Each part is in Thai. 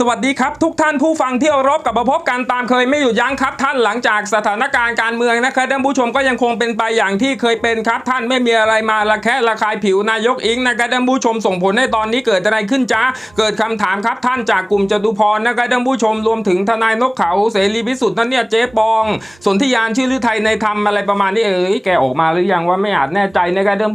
สวัสดีครับ ทุกท่านผู้ฟังที่เคารพกลับมาพบกันตามเคยไม่หยุดยั้งครับท่านหลังจากสถานการณ์การเมืองนะครับท่านผู้ชมก็ยังคงเป็นไปอย่างที่เคยเป็นครับท่านไม่มีอะไรมาละแคะระคายผิวนายกอิงนะครับท่านผู้ชมส่งผลให้ตอนนี้เกิดอะไรขึ้นจ้าเกิดคำถามครับท่านจากกลุ่มจตุพรนะครับท่านผู้ชมรวมถึงทนายนกเขาเสรีพิสุทธิ์นั่นเนี่ยเจ๊ปองสนธิยานชื่อฤทัยในธรรมอะไรประมาณนี้เอ้ยแกออกมาหรือยังว่าไม่อาจแน่ใจนะครับท่าน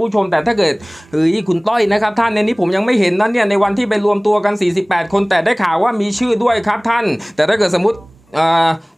ผู้ชม แต่ถ้าเกิดเฮ้ยคุณต้อยนะครับท่านในนี้ผมยังไม่เห็นนั่นเนี่ยในวันที่ไปรวมตัวกัน 48 คนแต่ได้ข่าวว่ามีชื่อด้วยครับท่าน แต่ถ้าเกิดสมมติต่อ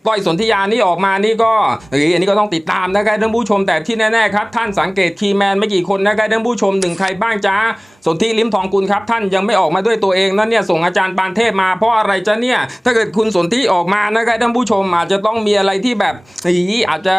ต้อยสนธิยานี่ออกมานี่ก็หรืออันนี้ก็ต้องติดตามนะครับท่านผู้ชมแต่ที่แน่ๆครับท่านสังเกตคีแมนไม่กี่คนนะครับท่านผู้ชมหนึ่งใครบ้างจ้า สนธิลิมทองกุลครับท่านยังไม่ออกมาด้วยตัวเองนั่นเนี่ยส่งอาจารย์ปานเทพมาเพราะอะไรจะเนี่ยถ้าเกิดคุณสนธิออกมานะครับท่านผู้ชมอาจจะต้องมีอะไรที่แบบเฮ้ยอาจจะ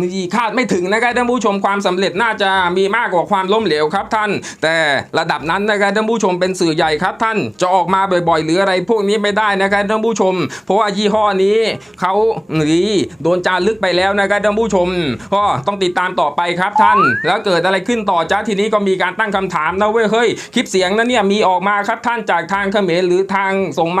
มีคาดไม่ถึงนะครับท่านผู้ชมความสำเร็จน่าจะมีมากกว่าความล้มเหลวครับท่าน แต่ระดับนั้นนะครับท่านผู้ชมเป็นสื่อใหญ่ครับท่านจะออกมาบ่อยๆ หรืออะไรพวกนี้ไม่ได้นะครับท่านผู้ชม เพราะว่ายี่ห้อนี้เขาหนีโดนจารึกไปแล้วนะครับท่านผู้ชมก็ต้องติดตามต่อไปครับท่าน แล้วเกิดอะไรขึ้นต่อจ้าทีนี้ก็มีการตั้งคำถามนะเว้ยเฮ้ยคลิปเสียงนั้นเนี่ยมีออกมาครับท่านจากทางเขมรหรือทางส่งม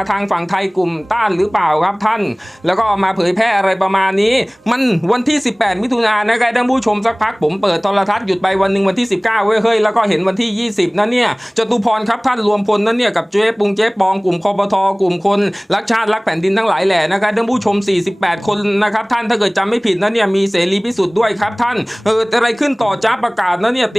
าทางฝั่งไทยกลุ่มต้านหรือเปล่าครับท่าน แล้วก็เอามาเผยแพร่อะไรประมาณนี้ มันวันที่ 18 มิถุนายนนะครับท่านผู้ชมสักพักผมเปิดโทรทัศน์หยุดไปวันหนึ่งวันที่ 19เว้ยเฮ้ยแล้วก็เห็นวันที่ 20 นั่นเนี่ยจตุพรครับท่านรวมพลนั่นเนี่ยกับเจ๊ปุงเจ๊ปองกลุ่มคอปทกลุ่มคนรักชาติรักแผ่นดินทั้งหลายแหล่นะครับท่านผู้ชม 48 คนนะครับท่านถ้าเกิดจำไม่ผิดนะเนี่ยมีเสรีพิสุทธิ์ด้วยครับท่านเอออะไรขึ้นต่อจ้าประกาศนะเนี่ยเต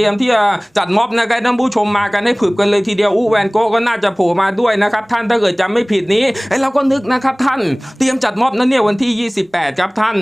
รียมที่จะจัดม็อบนะครับท่านผู้ชมมาากันให้ผึบกันเลยทีเดียวอู้แวนโก้ก็น่าจะโผล่มาด้วยนะครับท่านถ้าเกิดจำไม่ผิดนี้ไอ้เราก็นึกนะครับท่านเตรียมจัดม็อบนั้นเนี่ยวันที่ 28 ครับท่าน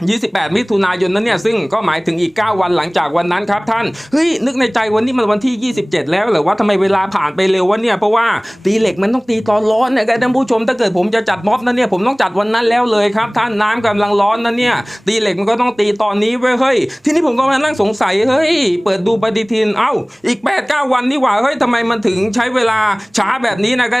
28 มิถุนายนนั้นเนี่ยซึ่งก็หมายถึงอีก 9 วันหลังจากวันนั้นครับท่านเฮ้ยนึกในใจวันนี้มันวันที่ 27 แล้วหรือว่าทำไมเวลาผ่านไปเร็ววะเนี่ยเพราะว่าตีเหล็กมันต้องตีตอนร้อนนะครับท่านผู้ชมถ้าเกิดผมจะจัดม็อบนั้นเนี่ยผมต้องจัดวันนั้นแล้วเลยครับ ท่านน้ำกำลังร้อนนั้นเนี่ยตีเหล็กมันก็ต้องตีตอนนี้เว้ยเฮ้ยทีนี้ผมก็มานั่งสงสัยเฮ้ยเปิดดูปฏิทินเอ้าอีก 8 9 วันนี่หว่าเฮ้ยทำไมมันถึงใช้เวลาช้าแบบนี้นะครับ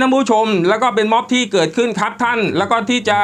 ท่านผู้ชม แล้วก็เป็นม็อบที่เกิดขึ้นครับท่าน แล้วก็ที่จะ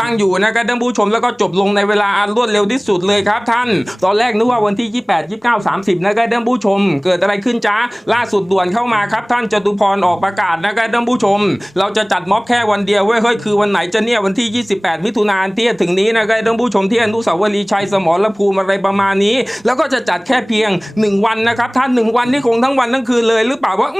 ตั้งอยู่นะครับท่านผู้ชมแล้วก็จบลงในเวลาอันรวดเร็วที่สุดเลยครับท่าน ตอนแรกนึกว่าวันที่ 28 29 30นะครับท่านผู้ชม เกิดอะไรขึ้นจ้าล่าสุดด่วนเข้ามาครับท่านจตุพรออกประกาศนะครับท่านผู้ชม เราจะจัดม็อบแค่วันเดียวเว้ยเฮ้ยคือวันไหนจะเนี่ยวันที่ 28 มิถุนายนที่ถึงนี้นะครับท่านผู้ชมที่อนุสาวรีย์ชัยสมรภูมิอะไรประมาณนี้ แล้วก็จะจัดแค่เพียง 1 วันนะครับท่าน 1 วันนี่คงทั้งวันทั้งคืนเลยหรือเปล่าว่าอ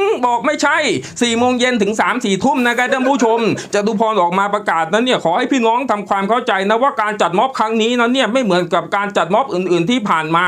บอกไม่ใช่4โมงเย็นถึง3 4ทุ่มนะครับท่านผู้ชมจตุพรออกมาประกาศนั้นเนี่ยขอให้พี่น้องทำความเข้าใจนะว่าการจัดม็อบครั้งนี้นั้นเนี่ยไม่เหมือนกับการจัดม็อบอื่น ๆที่ผ่านมา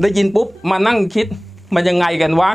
ได้ยินปุ๊บมานั่งคิดมันยังไงกันวะ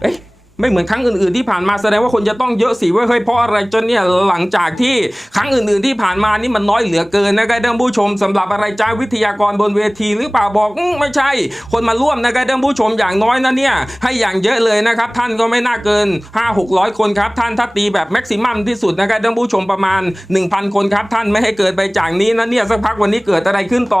เอ๊ะ ไม่เหมือนครั้งอื่นๆที่ผ่านมาแสดงว่าคนจะต้องเยอะสิว้ยเฮ้ยเพราะอะไรจนเนี่ยหลังจากที่ครั้งอื่นๆที่ผ่านมานี่มันน้อยเหลือเกินนะครับท่านผู้ชมสำหรับอะไรจ้าวิทยากรบนเวทีหรือเปล่าบอกไม่ใช่ คนมาร่วมนะครับท่านผู้ชมอย่างน้อยนะเนี่ยให้อย่างเยอะเลยนะครับท่านก็ไม่น่าเกิน 5 600 คนครับท่านถ้าตีแบบแม็กซิมัมที่สุดนะครับท่านผู้ชมประมาณ 1,000 คนครับท่านไม่ให้เกิดไปจากนี้นะเนี่ยสักพักวันนี้เกิดอะไรขึ้นต่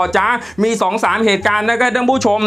อจ้ามี 2-3 เหตุการณ์นะครับท่านผู้ชม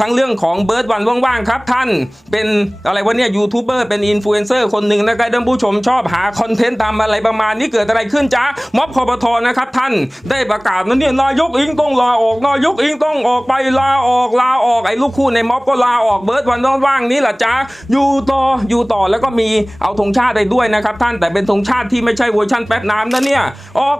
ทั้งเรื่องของเบิร์ดวันว่างๆครับท่านเป็นอะไรวะเนี่ยยูทูเบอร์เป็นอินฟลูเอนเซอร์คนหนึ่งนะครับท่านผู้ชมชอบหาคอนเทนต์ตามอะไรประมาณนี้เกิดอะไรขึ้นจ้าม็อบคอปทนะครับท่านได้ประกาศนะเนี่ยนายกอิงต้องลาออกนายกอิงต้องออกไปลาออกลาออกไอ้ลูกคู่ในม็อบก็ลาออกเบิร์ดวันว่างนี้แหละจ้าอยู่ต่ออยู่ต่อแล้วก็มีเอาธงชาติได้ด้วยนะครับท่านแต่เป็นธงชาติที่ไม่ใช่เวอร์ชันแป๊บน้ำนะเนี่ยออก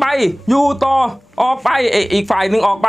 ไปอยู่ต่อออกไปเอ้อีกฝ่ายหนึ่งออกไป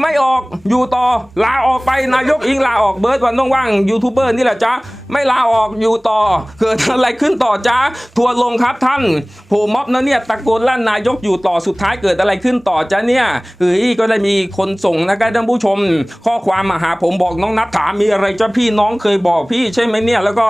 ไม่ออกอยู่ต่อลาออกไปนายกอิงลาออกเบิร์ดวันน้องว่างยูทูบเบอร์นี่แหละจ้าไม่ลาออกอยู่ต่อ เกิดอะไรขึ้นต่อจ้าทัวร์ลงครับท่านโผม็อบนะเนี่ยตะโกนลั่นนายกอยู่ต่อสุดท้ายเกิดอะไรขึ้นต่อจ้าเนี่ยเฮ้ยก็ได้มีคนส่งนะครับท่านผู้ชม ข้อความมาหาผมบอกน้องนัทถามมีอะไรจ้าพี่น้องเคยบอกพี่ใช่ไหมเนี่ยแล้วก็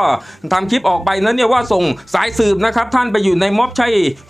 ทำคลิปออกไปนะเนี่ยว่าส่งสายสืบนะครับท่านไปอยู่ในม็อบใช่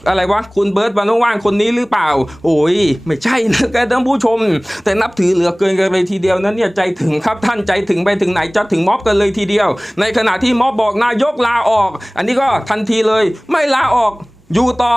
อะไรวะคุณเบิร์ดวันน้องว่างคนนี้หรือเปล่า โอ้ยไม่ใช่นะครับท่านผู้ชมแต่นับถือเหลือเกินกันเลยทีเดียวนั้นเนี่ยใจถึงครับท่านใจถึงไปถึงไหนจะถึงม็อบกันเลยทีเดียว ในขณะที่ม็อบบอกนายกลาออก อันนี้ก็ทันทีเลย ไม่ลาออกอยู่ต่อ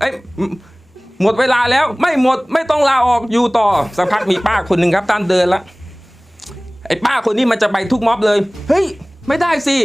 เอ้หมดเวลาแล้วไม่หมดไม่ต้องลาออกอยู่ต่อสักพักมีป้าคนหนึ่งครับท่านเดินละไอ้ป้าคนนี้มันจะไปทุกม็อบเลยเฮ้ยไม่ได้สิ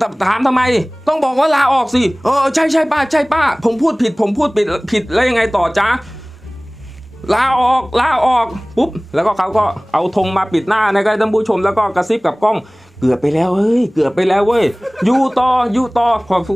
ถถามทำไม ต้องบอกว่าลาออกสิเออใช่ใช่ป้าใช่ป้า ผมพูดผิดผมพูดผิดผิดแล้วยังไงต่อจ้า ลาออกลาออกปุ๊บแล้วก็เขาก็เอาธงมาปิดหน้านะครับท่านผู้ชมแล้วก็กระซิบกับกล้อง เกือบไปแล้วเฮ้ยเกือบไปแล้วเว้ยอยู่ต่ออยู่ต่อขอฟุ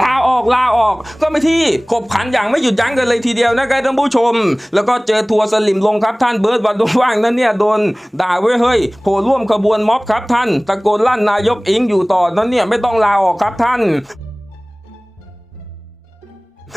ลาออกลาออกก็ไม่ที่ขบขันอย่างไม่หยุดยั้งกันเลยทีเดียวนะครับท่านผู้ชม แล้วก็เจอทัวร์สลิมลงครับท่านเบิร์ดวันว่างนั้นเนี่ยโดนด่าเว้ยเฮ้ยโผล่ร่วมขบวนม็อบครับท่าน ตะโกนลั่นนายกอิงอยู่ต่อนั้นเนี่ยไม่ต้องลาออกครับท่าน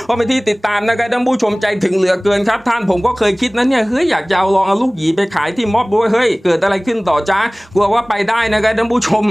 ก็เป็นที่ติดตามนะครับท่านผู้ชมใจถึงเหลือเกินครับ ท่านผมก็เคยคิดนะเนี่ยเฮ้ยอยากจะเอาลองเอาลูกหยีไปขายที่ม็อบด้วยเฮ้ยเกิดอะไรขึ้นต่อจ้ากลัวว่าไปได้นะครับท่านผู้ชม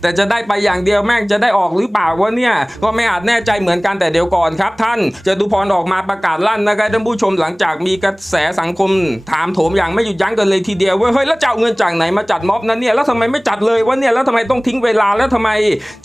แต่จะได้ไปอย่างเดียวแม่งจะได้ออกหรือเปล่าวะเนี่ยก็ไม่อาจแน่ใจเหมือนกันแต่เดี๋ยวก่อนครับท่านจะดูพรออกมาประกาศลั่นนะครับท่านผู้ชมหลังจากมีกระแสสังคมถามโถมอย่างไม่หยุดยั้งกันเลยทีเดียวเว้ยเฮ้ยแล้วจะเอาเงินจากไหนมาจัดม็อบนั้นเนี่ยแล้วทำไมไม่จัดเลยวะเนี่ยแล้วทำไมต้องทิ้งเวลาแล้วทำไม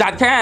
จัดแค่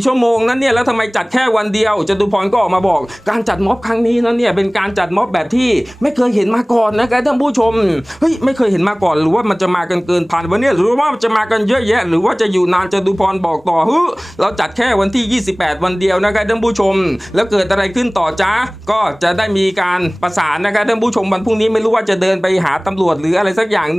3-4 ชั่วโมงนั้นเนี่ยแล้วทำไมจัดแค่วันเดียวจตุพรก็ออกมาบอก การจัดม็อบครั้งนี้นั้นเนี่ยเป็นการจัดม็อบแบบที่ไม่เคยเห็นมาก่อนนะครับท่านผู้ชมเฮ้ยไม่เคยเห็นมาก่อน หรือว่ามันจะมากันเกินพันวันนี้หรือว่ามันจะมากันเยอะแยะ หรือว่าจะอยู่นานจตุพรบอกต่อเฮ้ยเราจัดแค่วันที่ 28 วันเดียวนะครับท่านผู้ชม แล้วเกิดอะไรขึ้นต่อจ้าก็จะได้มีการประสานนะครับท่านผู้ชมวันพรุ่งนี้ไม่รู้ว่าจะเดินไปหาตำรวจหรืออะไรสักอย่างห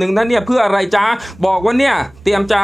นึ่งนั้นเนี่ยเพื่ออะไรจ้าบอกว่าเนี่ยเตรียมจะ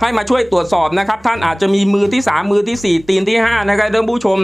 ให้มาช่วยตรวจสอบนะครับ ท่านอาจจะมีมือที่ 3 มือทีสี่ 4 ตีนที่ 5 นะครับท่านผู้ชม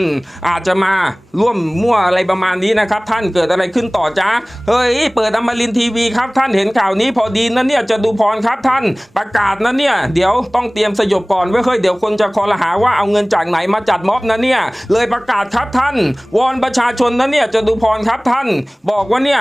อาจจะมาร่วมมั่วอะไรประมาณนี้นะครับ ท่านเกิดอะไรขึ้นต่อจ้าเฮ้ยเปิดอมรินทีวีครับ ท่านเห็นข่าวนี้พอดีนะเนี่ยจะดูพรครับท่านประกาศนะเนี่ยเดี๋ยวต้องเตรียมสยบก่อนไว้เฮ้ยเดี๋ยวคนจะคอรหาว่าเอาเงินจากไหนมาจัดม็อบนะเนี่ยเลยประกาศครับท่านวอนประชาชนนะเนี่ยจะดูพรครับท่าน บอกว่าเนี่ย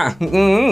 ม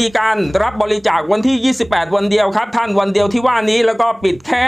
มีการรับบริจาควันที่ 28 วันเดียวครับ ท่านวันเดียวที่ว่านี้แล้วก็ปิดแค่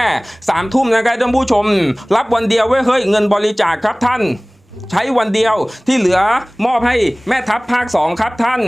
สามทุ่มนะครับท่านผู้ชม รับวันเดียวไว้เฮ้ยเงินบริจาคครับท่าน ใช้วันเดียวที่เหลือมอบให้แม่ทัพภาคสองครับท่าน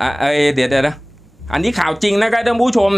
อะเอยเดี๋ยวเดี๋ยวนะอันนี้ข่าวจริงนะครับท่านผู้ชม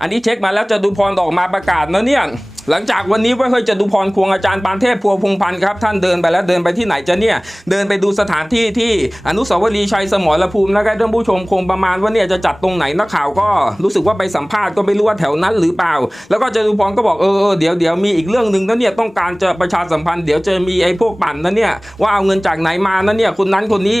อันนี้เช็คมาแล้วจะดูพรออกมาประกาศนะเนี่ย หลังจากวันนี้ว่าเฮ้ยจะดูพรควงอาจารย์ปานเทพพัวพงพันธ์ครับท่านเดินไปแล้วเดินไปที่ไหนจะเนี่ยเดินไปดูสถานที่ที่อนุสาวรีย์ชัยสมรภูมินะครับท่านผู้ชมคงประมาณว่าเนี่ยจะจัดตรงไหนนักข่าวก็รู้สึกว่าไปสัมภาษณ์ก็ไม่รู้ว่าแถวนั้นหรือเปล่า แล้วก็จะดูพรก็บอกเออเดี๋ยวเดี๋ยวมีอีกเรื่องหนึ่งนะเนี่ยต้องการจะประชาสัมพันธ์เดี๋ยวจะมีไอ้พวกปั่นนะเนี่ยว่าเอาเงินจากไหนมานะเนี่ยคนนั้นคนนี้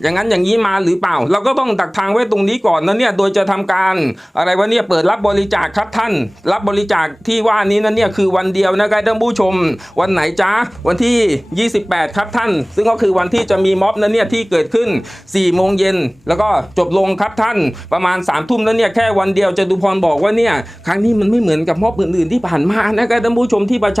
อย่างนั้นอย่างนี้มาหรือเปล่า เราก็ต้องดักทางไว้ตรงนี้ก่อนนะเนี่ยโดยจะทำการอะไรวะเนี่ยเปิดรับบริจาคครับท่าน รับบริจาคที่ว่านี้นะเนี่ยคืคือวันเดียวนะครับท่านผู้ชม วันไหนจ้าวันที่ 28 ครับท่าน ซึ่งก็คือวันที่จะมีม็อบนะเนี่ยที่เกิดขึ้น 4 โมงเย็นแล้วก็จบลงครับท่านประมาณ3ามทุ่มนั้นเนี่ยแค่วันเดียวจะดูพรบอกว่าเนี่ยครั้งนี้มันไม่เหมือนกับม็อบอื่นๆที่ผ่านมานะครับท่านผู้ชมที่ประช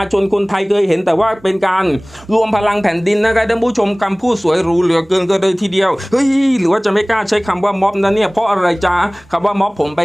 าชนคนไทยเคยเห็น แต่ว่าเป็นการรวมพลังแผ่นดินนะครับท่านผู้ชมคำพูดสวยหรูเหลือเกินก็เลยทีเดียวเฮ้ยหรือว่าจะไม่กล้าใช้คำว่าม็อบนะเนี่ยเพราะอะไรจ้าคำว่าม็อบผมไป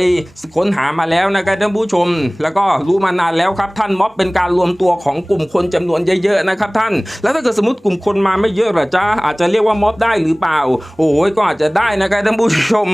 ค้นหามาแล้วนะครับท่านผู้ชม แล้วก็รู้มานานแล้วครับท่านม็อบเป็นการรวมตัวของกลุ่มคนจำนวนเยอะๆนะครับท่าน แล้วถ้าเกิดสมมติกลุ่มคนมาไม่เยอะหรอจ้าอาจจะเรียกว่าม็อบได้หรือเปล่า โอ้ยก็อาจจะได้นะครับท่านผู้ชม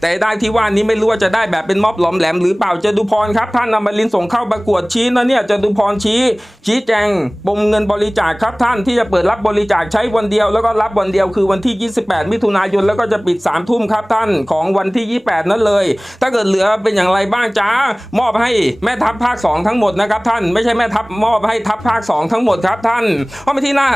แต่ได้ที่ว่านี้ไม่รู้ว่าจะได้แบบเป็นม็อบหลอมแหลมหรือเปล่าจะดูพรครับท่านนำมาลินส่งเข้าประกวดชี้นะเนี่ยจะดูพรชี้ ชี้แจงปมเงินบริจาคครับท่านที่จะเปิดรับบริจาคใช้วันเดียว แล้วก็รับวันเดียวคือวันที่ 28 มิถุนายนแล้วก็จะปิด3ทุ่มครับท่านของวันที่ 28 นั้นเลย ถ้าเกิดเหลือเป็นอย่างไรบ้างจ้ามอบให้แม่ทัพภาค 2 ทั้งหมดนะครับท่านไม่ใช่แม่ทัพมอบให้ทัพภาค 2 ทั้งหมดครับท่านเพราะไม่ที่หน้า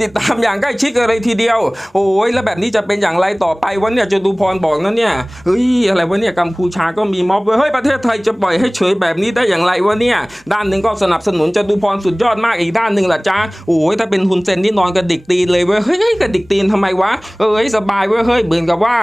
ติดตามอย่างใกล้ชิดกันเลยทีเดียว โอ้ยแล้วแบบนี้จะเป็นอย่างไรต่อไปวันเนี่ยจะดูพรบอกนะเนี่ยเฮ้ยอะไรวะเนี่ยกัมพูชาก็มีม็อบเว้ยเฮ้ยประเทศไทยจะปล่อยให้เฉยแบบนี้ได้อย่างไรวะเนี่ยด้านหนึ่งก็สนับสนุนจะดูพรสุดยอดมากอีกด้านหนึ่งล่ะจ้าโอ้ยถ้าเป็นฮุนเซนที่นอนกระดิกตีนเลยเว้ยเฮ้ยกระดิกตีนทำไมวะเอ้ยสบายเว้ยเฮ้ยเหมือนกับว่า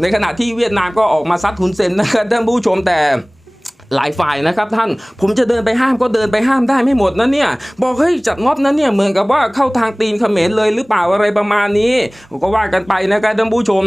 ในขณะที่เวียดนามก็ออกมาซัดฮุนเซนนะครับท่านผู้ชมแต่ หลายฝ่ายนะครับท่านผมจะเดินไปห้ามก็เดินไปห้ามได้ไม่หมดนะเนี่ย บอกเฮ้ยจัดม็อบนั้นเนี่ยเหมือนกับว่าเข้าทางตีนเขมรเลยหรือเปล่าอะไรประมาณนี้ ก็ว่ากันไปนะครับท่านผู้ชม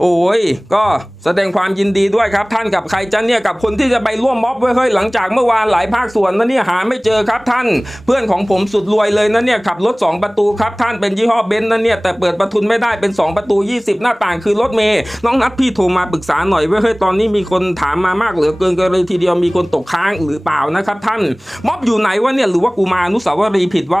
โอ้ยก็แสดงความยินดีด้วยครับ ท่านกับใครจะเนี่ยกับคนที่จะไปร่วมม็อบไว้เฮ้ยหลังจากเมื่อวานหลายภาคส่วนนะเนี่ยหาไม่เจอครับท่าน เพื่อนของผมสุดรวยเลยนะเนี่ยขับรถ 2 ประตูครับท่านเป็นยี่ห้อเบนซ์นะเนี่ยแต่เปิดประทุนไม่ได้เป็น 2 ประตู 20 หน้าต่างคือรถเมย์น้องนัดพี่โทรมาปรึกษาหน่อยเว้เฮ้ยตอนนี้มีคนถามมามากเหลือเกินกันเลยทีเดียวมีคนตกค้างหรือเปล่านะครับท่านม็อบอยู่ไหนวะเนี่ยหรือว่ากูมาอนุสาวรีย์ผิดวั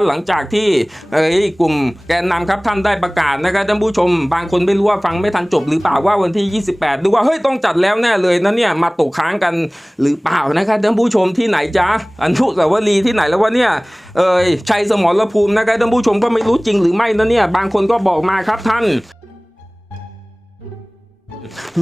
นหลังจากที่เอ้ยกลุ่มแกนนำครับท่านได้ประกาศนะครับท่านผู้ชม บางคนไม่รู้ว่าฟังไม่ทันจบหรือเปล่าว่าวันที่ 28 หรือว่าเฮ้ยต้องจัดแล้วแน่เลยนะเนี่ยมาตกค้างกันหรือเปล่านะครับท่านผู้ชมที่ไหนจ๊ะอนุสาวรีย์ที่ไหนแล้ววะเนี่ยเอ้ยชัยสมรภูมินะครับท่านผู้ชมก็ไม่รู้จริงหรือไม่นะเนี่ยบางคนก็บอกมาครับท่าน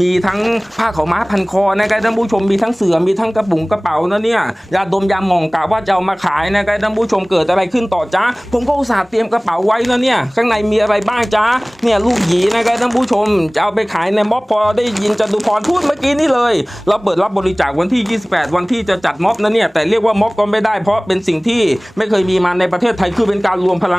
มีทั้งผ้าขาวม้าพันคอนะครับท่านผู้ชมมีทั้งเสือมีทั้งกระปุงกระเป๋านะเนี่ยยาดมยาหมองกะว่าจะเอามาขายนะครับท่านผู้ชมเกิดอะไรขึ้นต่อจ้าผมก็อุตส่าห์เตรียมกระเป๋าไว้นะเนี่ยข้างในมีอะไรบ้างจ้าเนี่ยลูกหยีนะครับท่านผู้ชมจะเอาไปขายในม็อบพอได้ยินจตุพรพูดเมื่อกี้นี่เลย เราเปิดรับบริจาควันที่ 28 วันที่จะจัดม็อบนะเนี่ยแต่เรียกว่าม็อบก็ไม่ได้เพราะเป็นสิ่งที่ไม่เคยมีมาในประเทศไทยคือเป็นการรวมพลั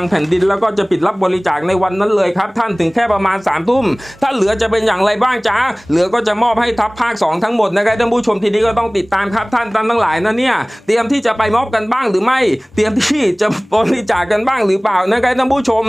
งแผ่นดิน แล้วก็จะปิดรับบริจาคในวันนั้นเลยครับ ท่านถึงแค่ประมาณ3ามทุ่มถ้าเหลือจะเป็นอย่างไรบ้างจ้าเหลือก็จะมอบให้ทัพภาค 2 ทั้งหมดนะครับท่านผู้ชมทีนี้ก็ต้องติดตามครับท่านท่านทั้งหลายนะเนี่ยเตรียมที่จะไปมอบกันบ้างหรือไม่ เตรียมที่จะบริจาคกันบ้างหรือเปล่านะครับท่านผู้ชม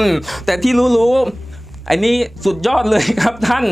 แต่ที่รู้ๆอันนี้สุดยอดเลยครับท่าน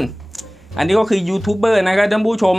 อันนี้ก็คือยูทูบเบอร์นะครับท่านผู้ชม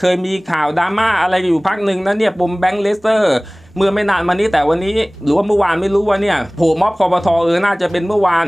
เคยมีข่าวดราม่าอะไรอยู่พักหนึ่งนะเนี่ยปมแบงค์เลสเตอร์เมื่อไม่นานมานี้แต่วันนี้ หรือว่าเมื่อวานไม่รู้ว่าเนี่ยโผล่ม็อบคอปทอเออน่าจะเป็นเมื่อวาน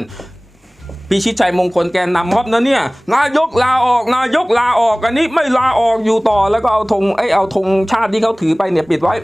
พิชิตชัยมงคลแกนนำม็อบนะเนี่ยนายกลาออกนายกลาออกอันนี้ไม่ลาออกอยู่ต่อแล้วก็เอาธงไอ้เอาธงชาติที่เขาถือไปเนี่ยปิดไว้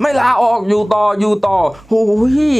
ไม่ลาออกอยู่ต่ออยู่ต่อโอ้ย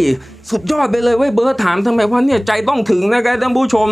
สุดยอดไปเลยเว้ยเบิร์ดถามทำไมว่าเนี่ยใจต้องถึงนะครับท่านผู้ชม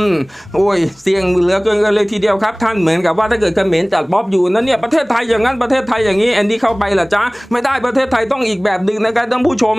โอ้ยเสียงเหลือเกินกันเลยทีเดียวครับ ท่านเหมือนกับว่าถ้าเกิดเขมรจัดม็อบอยู่นั้นเนี่ยประเทศไทยอย่างนั้นประเทศไทยอย่างนี้แอนดี้เข้าไปเหรอจ๊ะไม่ได้ประเทศไทยต้องอีกแบบหนึ่งนะครับท่านผู้ชม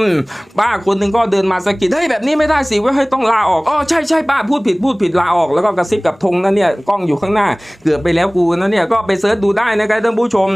ป้าคนหนึ่งก็เดินมาสะกิดเฮ้ยแบบนี้ไม่ได้สิว่าให้ต้องลาออกอ๋อใช่ใช่ป้าพูดผิดพูดผิดลาออกแล้วก็กระซิบกับธงนั่นเนี่ยกล้องอยู่ข้างหน้า เกือบไปแล้วกูนะเนี่ยก็ไปเสิร์ชดูได้นะครับท่านผู้ชม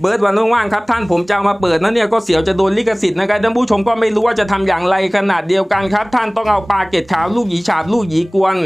เบิร์ดวันว่างๆครับท่านผมจะเอามาเปิดนะเนี่ยก็เสียวจะโดนลิขสิทธิ์นะครับท่านผู้ชมก็ไม่รู้ว่าจะทำอย่างไรขนาดเดียวกันครับ ท่านต้องเอาปลาเกล็ดขาวลูกหยีฉาบลูกหยีกวน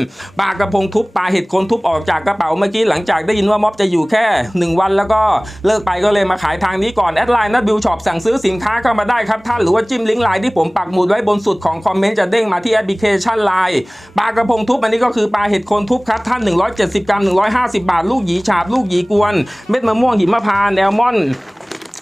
ปลากระพงทุบปลาเห็ดโคนทุบออกจากกระเป๋าเมื่อกี้หลังจากได้ยินว่าม็อบจะอยู่แค่หนึ่งวันแล้วก็เลิกไปก็เลยมาขายทางนี้ก่อนแอดไลน์นะบิวช็อปสั่งซื้อสินค้าเข้ามาได้ครับท่านหรือว่าจิ้มลิงก์ไลน์ที่ผมปักหมุดไว้บนสุดของคอมเมนต์จะเด้งมาที่แอปพลิเคชันไลน์ปลากระพงทุบอันนี้ก็คือปลาเห็ดโคนทุบครับท่าน 170 กรัม 150 บาท ลูกหยีฉาบลูกหยีกวน เม็ดมะม่วงหิมพานต์แอลมอนด์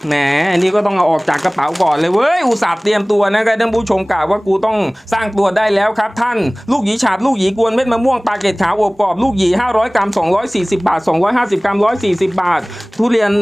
แหมอันนี้ก็ต้องเอาออกจากกระเป๋าก่อนเลยเว้ยอุตส่าห์เตรียมตัวนะครับท่านผู้ชมกะว่ากูต้องสร้างตัวได้แล้วครับท่านลูกหยีฉาบลูกหยีกวนเม็ดมะม่วงปลาเกล็ดขาวอบกรอบลูกหยี 500 กรัม 240 บาท 250 กรัม 140 บาท ทุเรียน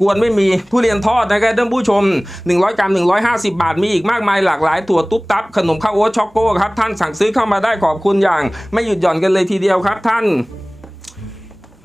กวนไม่มีทุเรียนทอดนะครับท่านผู้ชม 100 กรัม 150 บาทมีอีกมากมายหลากหลายถั่วตุ๊บตับขนมข้าวโอ๊ตช็อกโก้ครับท่านสั่งซื้อเข้ามาได้ขอบคุณอย่าง ไม่หยุดหย่อนกันเลยทีเดียวครับท่าน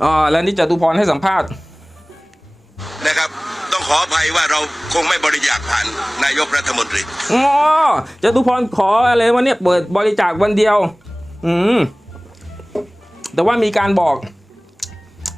อ่าและนี่จตุพรให้สัมภาษณ์นะครับ ขออภัยว่าเราคงไม่บริจาคผ่านนายกรัฐมนตรีอ๋อจตุพรขออะไรวะเนี่ยเปิดบริจาควันเดียว อืมแต่ว่ามีการบอก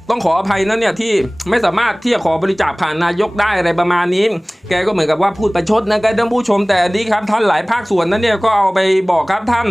ต้องขออภัยนะเนี่ยที่ไม่สามารถที่จะขอบริจาคผ่านนายกได้อะไรประมาณนี้ แกก็เหมือนกับว่าพูดประชดนะครับท่านผู้ชมแต่อันนี้ครับ ท่านหลายภาคส่วนนั้นเนี่ยก็เอาไปบอกครับท่าน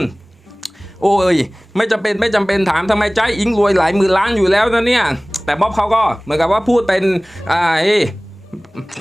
โอ้ยไม่จำเป็นไม่จำเป็นถามทำไมใจอิงรวยหลายหมื่นล้านอยู่แล้วนะเนี่ย แต่ม็อบเขาก็เหมือนกับว่าพูดเป็นอ่าเอ้ย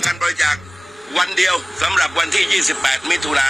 การบริจาควันเดียวสำหรับวันที่ 28 มิถุนา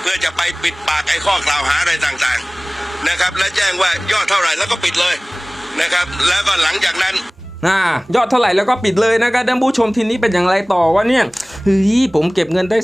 เพื่อจะไปปิดปากไอ้ข้อกล่าวหาอะไรต่างๆนะครับ และแจ้งว่ายอดเท่าไหร่แล้วก็ปิดเลยนะครับ แล้วก็หลังจากนั้นอ่ายอดเท่าไหร่แล้วก็ปิดเลยนะครับท่านผู้ชมทีนี้เป็นอย่างไรต่อวะเนี่ยเฮ้ยผมเก็บเงินได้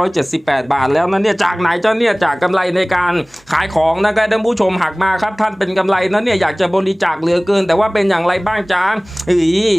4,578 บาทแล้วนะเนี่ยจากไหนเจ้าเนี่ยจากกำไรในการขายของนะครับท่านผู้ชมหักมาครับท่านเป็นกำไรนะเนี่ยอยากจะบริจาคเหลือเกิน แต่ว่าเป็นอย่างไรบ้างจ้าเฮ้ย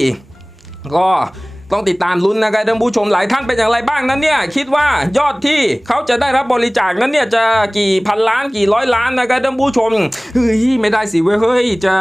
ก็ ต้องติดตามลุ้นนะครับท่านผู้ชมหลายท่านเป็นอย่างไรบ้างนั้นเนี่ยคิดว่ายอดที่เขาจะได้รับบริจาคนั้นเนี่ยจะกี่พันล้านกี่ร้อยล้านนะครับท่านผู้ชมเฮ้ยไม่ได้สิเว้ยเฮ้ยจะ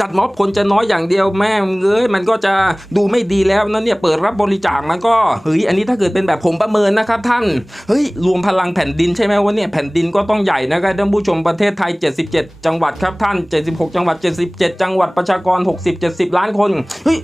จัดม็อบคนจะน้อยอย่างเดียวแม่เอ้ยมันก็จะดูไม่ดีแล้วนั้นเนี่ยเปิดรับบริจาคมันก็เฮ้ยอันนี้ถ้าเกิดเป็นแบบผมประเมินนะครับท่านเฮ้ยรวมพลังแผ่นดินใช่ไหมว่าเนี่ยแผ่นดินก็ต้องใหญ่นะครับท่านผู้ชมประเทศไทย 77 จังหวัดครับท่าน 76 จังหวัด 77 จังหวัดประชากร 60 70 ล้านคนเฮ้ย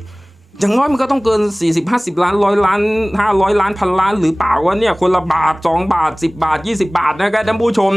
อย่างน้อยมันก็ต้องเกิน 40 50 ล้านร้อยล้าน 500 ล้านพันล้านหรือเปล่าวะเนี่ยคนละบาท 2 บาท 10 บาท 20 บาทนะครับท่านผู้ชม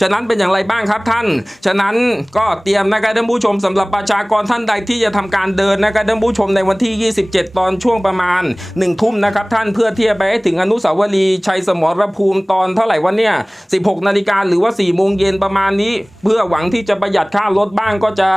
ฉะนั้นเป็นอย่างไรบ้างครับท่าน ฉะนั้นก็เตรียมนะครับท่านผู้ชมสำหรับประชากรท่านใดที่จะทำการเดินนะครับท่านผู้ชมในวันที่ 27 ตอนช่วงประมาณ 1 ทุ่มนะครับท่านเพื่อที่จะไปให้ถึงอนุสาวรีย์ชัยสมรภูมิตอนเท่าไหร่วันเนี่ย 16 นาฬิกาหรือว่า 4 โมงเย็นประมาณนี้ เพื่อหวังที่จะประหยัดค่ารถบ้างก็จะ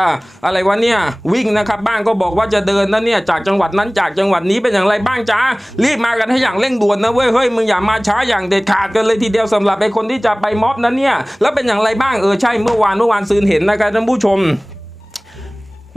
อะไรวะเนี่ยวิ่งนะครับบ้างก็บอกว่าจะเดินนะเนี่ยจากจังงหวัดนั้นจากจังหวัดนี้เป็นอย่างไรบ้างจ้ารีบมากันให้อย่างเร่งด่วนนะเว้ยเฮ้ยมึงอย่ามาช้าอย่างเด็ดขาดกันเลยทีเดียวสำหรับไอ้คนที่จะไปม็อบนั้นเนี่ยแล้วเป็นอย่างไรบ้างเออใช่เมื่อวานเมื่อวานซืนเห็นนะครับท่านผู้ชม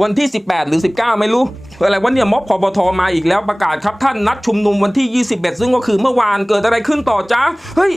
วันที่ 18 หรือ 19 ไม่รู้อะไรว่าเนี่ยม็อบพบทมาอีกแล้วประกาศครับท่านนัดชุมนุมวันที่ 21 ซึ่งก็คือเมื่อวานเกิดอะไรขึ้นต่อจ้าเฮ้ย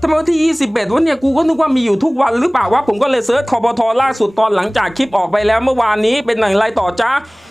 ทำไมวันที่ 21 วันเนี่ยกูก็นึกว่ามีอยู่ทุกวันหรือเปล่าวะผมก็เลยเซิร์ชคบทล่าสุดตอนหลังจากคลิปออกไปแล้วเมื่อวานนี้เป็นอย่างไรต่อจ้า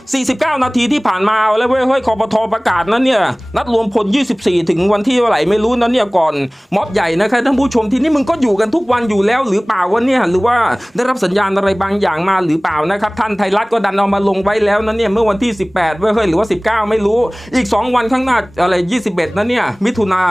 49 นาทีที่ผ่านมาแล้วเว้ยเฮ้ยคอปทประกาศนั้นเนี่ยนัดรวมพล 24 ถึงวันที่เท่าไหร่ไม่รู้นั้นเนี่ยก่อนม็อบใหญ่นะครับท่านผู้ชมทีนี้มึงก็อยู่กันทุกวันอยู่แล้ว หรือเปล่าวะเนี่ยหรือว่าได้รับสัญญาณอะไรบางอย่างมาหรือเปล่านะครับท่านไทยรัฐก็ดันเอามาลงไว้แล้วนั้นเนี่ยเมื่อวันที่ 18เว้ยเฮ้ยหรือว่า 19 ไม่รู้ อีก 2 วันข้างหน้าอะไร 21นั้นเนี่ยมิถุนา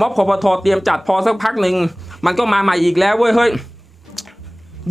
ม็อบคอปทเตรียมจัดพอสักพักหนึ่งมันก็มาใหม่อีกแล้วเว้ยเฮ้ย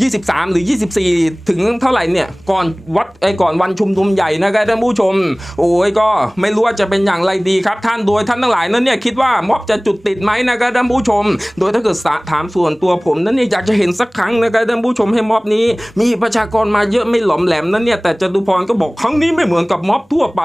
23 หรือ 24 ถึงเท่าไหร่เนี่ยก่อนวัดไอ้ก่อนวันชุมนุมใหญ่นะครับท่านผู้ชม โอ้ยก็ไม่รู้ว่าจะเป็นอย่างไรดีครับ ท่านโดยท่านทั้งหลายนั้นเนี่ยคิดว่าม็อบจะจุดติดไหมนะครับท่านผู้ชม โดยถ้าเกิดถามส่วนตัวผมนั้นเนี่ยอยากจะเห็นสักครั้งนะครับท่านผู้ชมให้ม็อบนี้ มีประชากรมาเยอะไม่หลอมแหลมนั้นเนี่ยแต่จตุพรก็บอกครั้งนี้ไม่เหมือนกับม็อบทั่วไป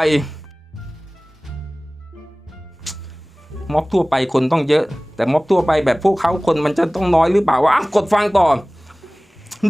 ม็อบทั่วไปคนต้องเยอะ แต่ม็อบทั่วไปแบบพวกเขาคนมันจะต้องน้อยหรือเปล่าวะอะกดฟังต่อ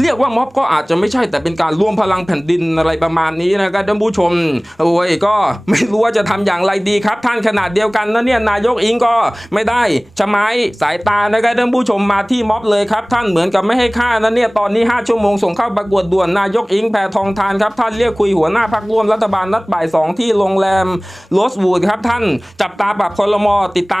เรียกว่าม็อบก็อาจจะไม่ใช่แต่เป็นการรวมพลังแผ่นดินอะไรประมาณนี้นะครับท่านผู้ชมโอ้ยก็ไม่รู้ว่าจะทำอย่างไรดีครับ ท่านขนาดเดียวกันนะเนี่ยนายกอิงก็ไม่ได้ชะไม้สายตานะครับท่านผู้ชมมาที่ม็อบเลยครับ ท่านเหมือนกับไม่ให้ค่านะเนี่ยตอนนี้ 5 ชั่วโมงส่งเข้าประกวดด่วนนายกอิงแพทองทานครับท่านเรียกคุยหัวหน้าพักร่วมรัฐบาลนัดบ่ายสองที่โรงแรมโรสวูดครับท่านจับตาปรับคอรมอติดตา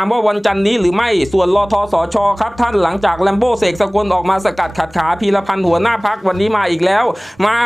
มว่าวันจันทร์นี้หรือไม่ส่วนรอทสชครับท่านหลังจากแลมโบ้เสกสกลออกมาสกัดขัดขาพีรพันธ์หัวหน้าพักวันนี้มาอีกแล้ว มา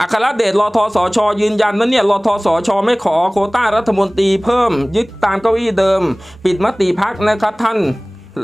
อัครเดชรอทสชอยืนยันว่าเนี่ยรอทสชไม่ขอโคต้ารัฐมนตรีเพิ่มยึดตามเก้าอี้เดิม ปิดมติพักนะครับท่าน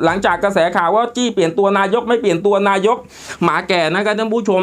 หลังจากกระแสข่าวว่าจี้เปลี่ยนตัวนายกไม่เปลี่ยนตัวนายก หมาแก่นะครับท่านผู้ชม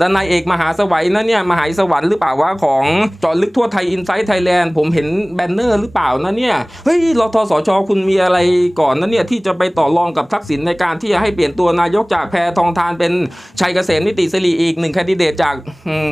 ดานายเอกมหาสวัยนะเนี่ยมหาสวรรค์หรือเปล่าวะของเจอลึกทั่วไทยอินไซต์ไทยแลนด์ผมเห็นแบนเนอร์หรือเปล่านะเนี่ยเฮ้ยรทสชคุณมีอะไรก่อนนะเนี่ยที่จะไปต่อรองกับทักษิณในการที่จะให้เปลี่ยนตัวนายกจากแพทองทานเป็นชัยเกษมนิติสิริอีกหนึ่งแคนดิเดตจาก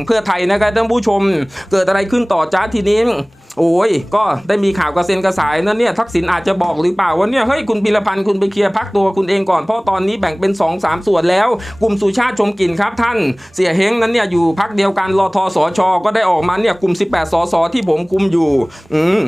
เพื่อไทยนะครับท่านผู้ชม เกิดอะไรขึ้นต่อจ้าทีนี้ โอ้ยก็ได้มีข่าวกระเซ็นกระสายนั่นเนี่ยทักษิณอาจจะบอกหรือเปล่าว่าเนี่ยเฮ้ยคุณพิรพันธ์คุณไปเคลียร์พักตัวคุณเองก่อนเพราะตอนนี้แบ่งเป็น 2 3 ส่วนแล้ว กลุ่มสุชาติชมกลิ่นครับท่าน เสียเฮงนั้นเนี่ยอยู่พักเดียวกันรอทสชก็ได้ออกมาเนี่ยกลุ่ม 18สสที่ผมคุมอยู่ อืม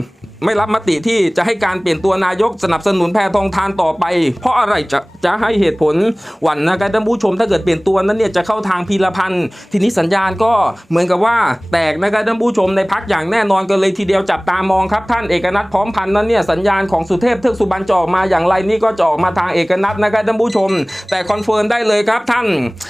ไม่รับมติที่จะให้การเปลี่ยนตัวนายกสนับสนุนแพทองทานต่อไป เพราะอะไรจะจะให้เหตุผลหวันนะครับท่านผู้ชมถ้าเกิดเปลี่ยนตัวนั้นเนี่ยจะเข้าทางพีรพันธ์ทีนี้สัญญาณก็เหมือนกับว่าแตกนะครับท่านผู้ชมในพักอย่างแน่นอนกันเลยทีเดียวจับตามองครับท่านเอกนัทพร้อมพันธ์นั้นเนี่ยสัญญาณของสุเทพเทือกสุบรรณจะออกมาอย่างไรนี่ก็จะออกมาทางเอกนัทนะครับท่านผู้ชม แต่คอนเฟิร์มได้เลยครับท่าน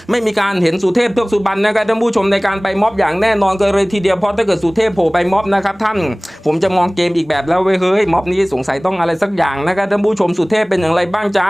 ไม่มีการเห็นสุเทพเทือกสุบรรณนะครับท่านผู้ชมในการไปม็อบอย่างแน่นอนกันเลยทีเดียวเพราะถ้าเกิดสุเทพโผล่ไปม็อบนะครับท่านผมจะมองเกมอีกแบบแล้วเว้ยเฮ้ยม็อบนี้สงสัยต้องอะไรสักอย่างนะครับท่านผู้ชมสุเทพเป็นอย่างไรบ้างจ้า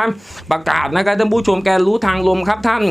ประกาศนะครับท่านผู้ชมแกรู้ทางลมครับท่าน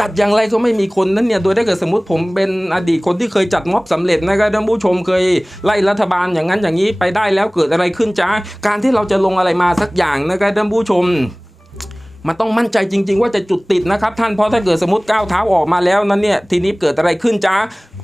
จัดอย่างไรก็ไม่มีคนนั้นเนี่ยโดยถ้าเกิดสมมติผมเป็นอดีตคนที่เคยจัดม็อบสำเร็จนะครับท่านผู้ชมเคยไล่รัฐบาลอย่างนั้นอย่างนี้ไปได้แล้วเกิดอะไรขึ้นจ้าการที่เราจะลงอะไรมาสักอย่างนะครับท่านผู้ชม มันต้องมั่นใจจริง ๆ ว่าจะจุดติดนะครับ ท่านเพราะถ้าเกิดสมมติก้าวเท้าออกมาแล้วนั้นเนี่ยทีนี้เกิดอะไรขึ้นจ้า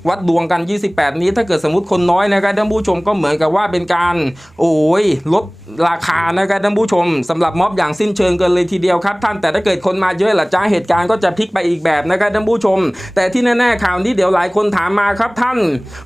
วัดดวงกัน 28 นี้ถ้าเกิดสมมติคนน้อยนะครับท่านผู้ชมก็เหมือนกับว่าเป็นการ โอ้ยลดราคานะครับท่านผู้ชมสำหรับม็อบอย่างสิ้นเชิงกันเลยทีเดียวครับ ท่านแต่ถ้าเกิดคนมาเยอะล่ะจ้าเหตุการณ์ก็จะพลิกไปอีกแบบนะครับท่านผู้ชม แต่ที่แน่ๆข่าวนี้เดี๋ยวหลายคนถามมาครับท่าน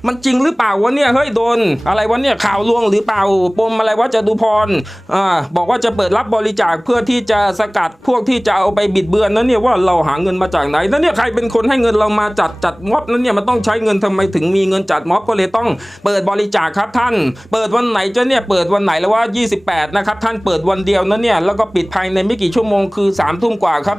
มันจริงหรือเปล่าวะเนี่ยเฮ้ยโดน อะไรวะเนี่ยข่าวลวงหรือเปล่าปมอะไรวะจะดูพรอ่าบอกว่าจะเปิดรับบริจาคเพื่อที่จะสกัดพวกที่จะเอาไปบิดเบือนนั้นเนี่ยว่าเราหาเงินมาจากไหนนั่นเนี่ยใครเป็นคนให้เงินเรามาจัดจัดม็อบนั้นเนี่ยมันต้องใช้เงินทำไมถึงมีเงินจัดม็อบก็เลยต้องเปิดบริจาคครับท่าน เปิดวันไหนจะเนี่ยเปิดวันไหนแล้วว่า 28 นะครับท่านเปิดวันเดียวนั้นเนี่ยแล้วก็ปิดภายในไม่กี่ชั่วโมงคือ3ามทุ่มกว่าครับ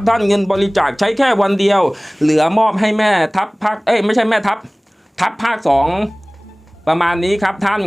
ท่านเงินบริจาคใช้แค่วันเดียว เหลือมอบให้แม่ทัพภาคเอ้ยไม่ใช่แม่ทัพทัพภาคสองประมาณนี้ครับท่าน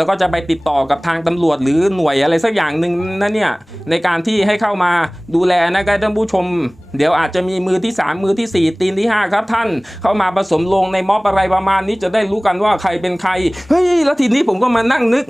แล้วก็จะไปติดต่อกับทางตำรวจหรือหน่วยอะไรสักอย่างหนึ่งนะเนี่ยในการที่ให้เข้ามาดูแลนะครับท่านผู้ชม เดี๋ยวอาจจะมีมือที่ 3 มือทีสี่ 4 ตีนที่ 5 ครับท่านเข้ามาผสมลงในม็อบอะไรประมาณนี้จะได้รู้กันว่าใครเป็นใครเฮ้ยแล้วทีนี้ผมก็มานั่งนึก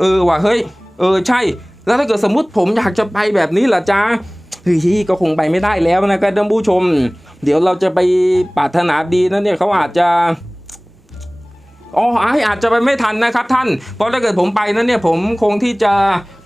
เออว่ะเฮ้ย เออใช่ แล้วถ้าเกิดสมมติผมอยากจะไปแบบนี้ล่ะจ้าเฮ้ยก็คงไปไม่ได้แล้วนะครับท่านผู้ชม เดี๋ยวเราจะไปปรารถนาดีนะเนี่ยเขาอาจจะ อ๋ออาจจะไปไม่ทันนะครับท่าน เพราะถ้าเกิดผมไปนั้นเนี่ยผมคงที่จะ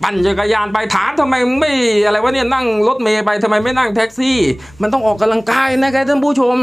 ปั่นจักรยานไปถามทำไมไม่อะไรวะเนี่ยนั่งรถเมย์ไปทำไมไม่นั่งแท็กซี่ มันต้องออกกำลังกายนะครับท่านผู้ชม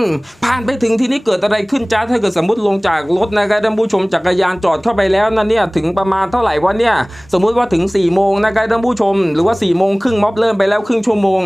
ผ่านไปถึงที่นี้เกิดอะไรขึ้นจ้าถ้าเกิดสมมติลงจากรถนะครับท่านผู้ชมจักรยานจอดเข้าไปแล้วนั่นเนี่ยถึงประมาณเท่าไหร่วะเนี่ยสมมุติว่าถึง4ี่โมงนะครับท่านผู้ชม หรือว่า4ี่โมงครึ่งม็อบเริ่มไปแล้วครึ่งชั่วโมง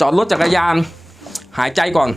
จอดรถจักรยาน หายใจก่อน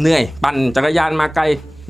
เหนื่อย ปั่นจักรยานมาไกล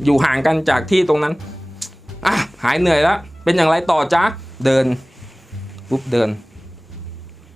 อยู่ห่างกันจากที่ตรงนั้นอะหายเหนื่อยแล้ว เป็นอย่างไรต่อจ๊ะเดินปุ๊บเดิน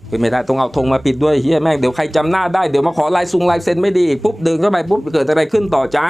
เป็นไม่ได้ต้องเอาธงมาปิดด้วยเฮียแม่งเดี๋ยวใครจำหน้าได้เดี๋ยวมาขอลายซุงลายเซ็นไม่ดีอีกปุ๊บเดินเข้าไปปุ๊บเกิดอะไรขึ้นต่อจ๊ะ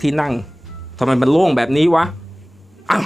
ที่นั่งทำไมมันโล่งแบบนี้วะอ้าว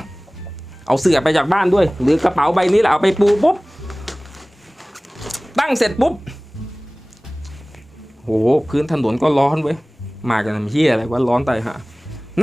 เอาเสื่อไปจากบ้านด้วย หรือกระเป๋าใบนี้แหละเอาไปปูปุ๊บตั้งเสร็จปุ๊บโหพื้นถนนก็ร้อนเว้ยมากันทำเฮียอะไรวะร้อนตายฮะ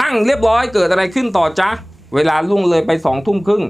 นั่งเรียบร้อยเกิดอะไรขึ้นต่อจ๊ะ เวลาล่วงเลยไปสองทุ่มครึ่ง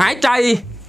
หายใจ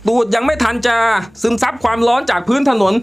ตูดยังไม่ทันจะซึมซับความร้อนจากพื้นถนน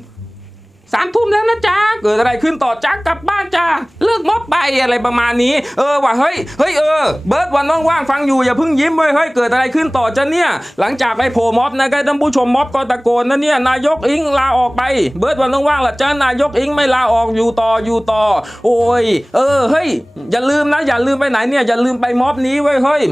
สามทุ่มแล้วนะจ๊ะเกิดอะไรขึ้นต่อจ๊ะกลับบ้านจ้าเลิกม็อบไปอะไรประมาณนี้ เออว่ะเฮ้ยเฮ้ยเออเบิร์ดวันว่างๆฟังอยู่อย่าเพิ่งยิ้มเว้ยเฮ้ยเกิดอะไรขึ้นต่อจ๊ะเนี่ย หลังจากไปโผล่ม็อบนะครับท่านผู้ชมม็อบก็ตะโกนนะเนี่ยนายกอิงลาออกไป เบิร์ดวันว่างๆล่ะจ้านายกอิงไม่ลาออกอยู่ต่ออยู่ต่อ โอ้ย เออเฮ้ยอย่าลืมนะอย่าลืมไปไหนเนี่ยอย่าลืมไปม็อบนี้เว้ยเฮ้ย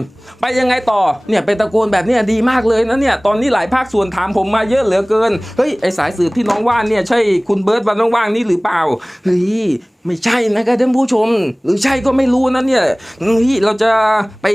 ไปยังไงต่อเนี่ยไปตะโกนแบบเนี้ยดีมากเลยนะเนี่ยตอนนี้หลายภาคส่วนถามผมมาเยอะเหลือเกินเฮ้ยไอสายสืบที่น้องว่าเนี่ยใช่คุณเบิร์ตวันว่างๆนี่หรือเปล่าเฮ้ย ไม่ใช่นะครับท่านผู้ชม หรือใช่ก็ไม่รู้นะเนี่ยเฮ้ยเราจะไป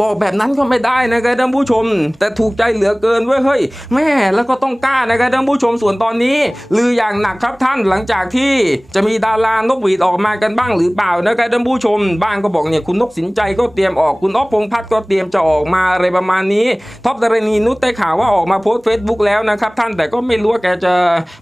บอกแบบนั้นก็ไม่ได้นะครับท่านผู้ชม แต่ถูกใจเหลือเกินเว้ยเฮ้ยแม่แล้วก็ต้องกล้านะครับท่านผู้ชมส่วนตอนนี้ลืออย่างหนักครับท่านหลังจากที่จะมีดารานกหวีดออกมากันบ้างหรือเปล่านะครับท่านผู้ชม บ้างก็บอกเนี่ยคุณนกสินใจก็เตรียมออกคุณอ๊อฟพงษ์พัฒน์ก็เตรียมจะออกมาอะไรประมาณนี้ท็อปดารณีนุชได้ข่าวว่าออกมาโพสต์เฟซบุ๊กแล้วนะครับท่านแต่ก็ไม่รู้ว่าแกจะ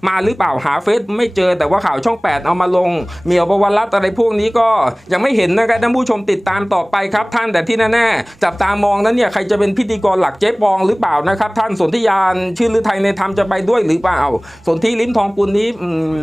มาหรือเปล่าหาเฟซไม่เจอแต่ว่าข่าวช่อง 8 เอามาลงเมียวประวันรัตอะไรพวกนี้ก็ยังไม่เห็นนะครับท่านผู้ชมติดตามต่อไปครับ ท่านแต่ที่แน่ๆจับตามองนั้นเนี่ยใครจะเป็นพิธีกรหลักเจ๊ปองหรือเปล่านะครับท่านสนธิยานชื่อลือไทยในธรรมจะไปด้วยหรือเปล่าสนธิลิ้มทองปุลนี้อืม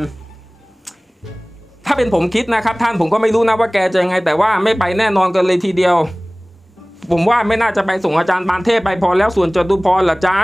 ถ้าเป็นผมคิดนะครับ ท่านผมก็ไม่รู้นะว่าแกจะยังไงแต่ว่าไม่ไปแน่นอนกันเลยทีเดียว ผมว่าไม่น่าจะไปส่งอาจารย์ปานเทพไปพอแล้วส่วนจตุพรหล่ะจ้า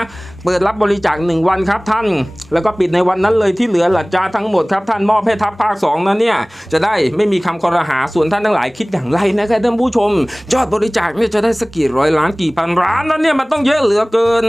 เปิดรับบริจาคหนึ่งวันครับท่าน แล้วก็ปิดในวันนั้นเลยที่เหลือหล่ะจ้าทั้งหมดครับท่านมอบให้ทัพภาคสองนะเนี่ยจะได้ไม่มีคำคอรหาส่วนท่านทั้งหลายคิดอย่างไรนะครับท่านผู้ชมยอดบริจาคเนี่ยจะได้สักกี่ร้อยล้านกี่พันล้านนะเนี่ยมันต้องเยอะเหลือเกิน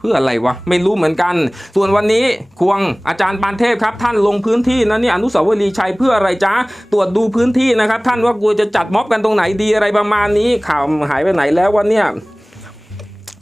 เพื่ออะไรวะไม่รู้เหมือนกัน ส่วนวันนี้ควงอาจารย์ปานเทพครับ ท่านลงพื้นที่นะนี่อนุสาวรีย์ชัยเพื่ออะไรจ้าตรวจดูพื้นที่นะครับ ท่านว่ากูจะจัดม็อบกันตรงไหนดีอะไรประมาณนี้ข่าวหายไปไหนแล้ววันเนี่ย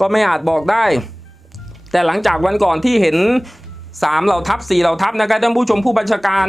ก็ไม่อาจบอกได้ แต่หลังจากวันก่อนที่เห็นสามเหล่าทัพสี่เหล่าทัพนะครับท่านผู้ชมผู้บัญชาการ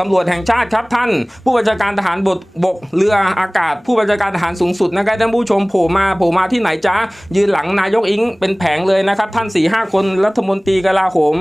ตำรวจแห่งชาติครับท่าน ผู้บัญชาการทหารบกบกเรืออากาศ ผู้บัญชาการทหารสูงสุดนะครับท่านผู้ชมโผล่มาโผล่มาที่ไหนจ้ายืนหลังนายกอิงเป็นแผงเลยนะครับ ท่านสี่ห้าคนรัฐมนตรีกลาโหม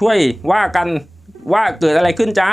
ช่วยว่ากันว่าเกิดอะไรขึ้นจ้า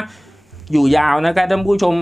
อยู่ยาวนะครับท่านผู้ชม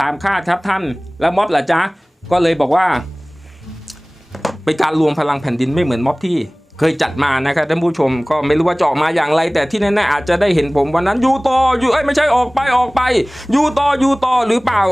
ตามคาดครับท่าน แล้วม็อบล่ะจ้าก็เลยบอกว่าเป็นการรวมพลังแผ่นดินไม่เหมือนม็อบที่ เคยจัดมานะครับท่านผู้ชมก็ไม่รู้ว่าจะออกมาอย่างไร แต่ที่แน่ๆอาจจะได้เห็นผมวันนั้นอยู่ต่ออยู่เอ้ยไม่ใช่ออกไปออกไป อยู่ต่ออยู่ต่อหรือเปล่า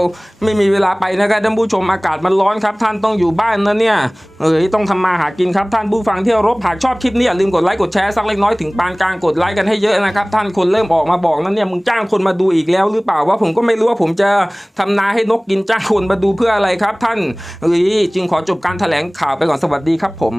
ไม่มีเวลาไปนะครับท่านผู้ชมอากาศมันร้อนครับ ท่านต้องอยู่บ้านนะเนี่ยเอ้ยต้องทำมาหากินครับท่านผู้ฟังที่เคารบหากชอบคลิปนี้อย่าลืมกดไลค์กดแชร์สักเล็กน้อยถึงปานกลางกดไลค์กันให้เยอะนะครับท่านคนเริ่มออกมาบอกนั้นเนี่ยมึงจ้างคนมาดูอีกแล้ว หรือเปล่าว่าผมก็ไม่รู้ว่าผมจะทำนาให้นกกินจ้างคนมาดูเพื่ออะไรครับ ท่านเอ้ยจึงขอจบการแถลงข่าวไปก่อนสวัสดีครับผม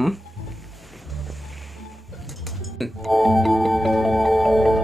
うん。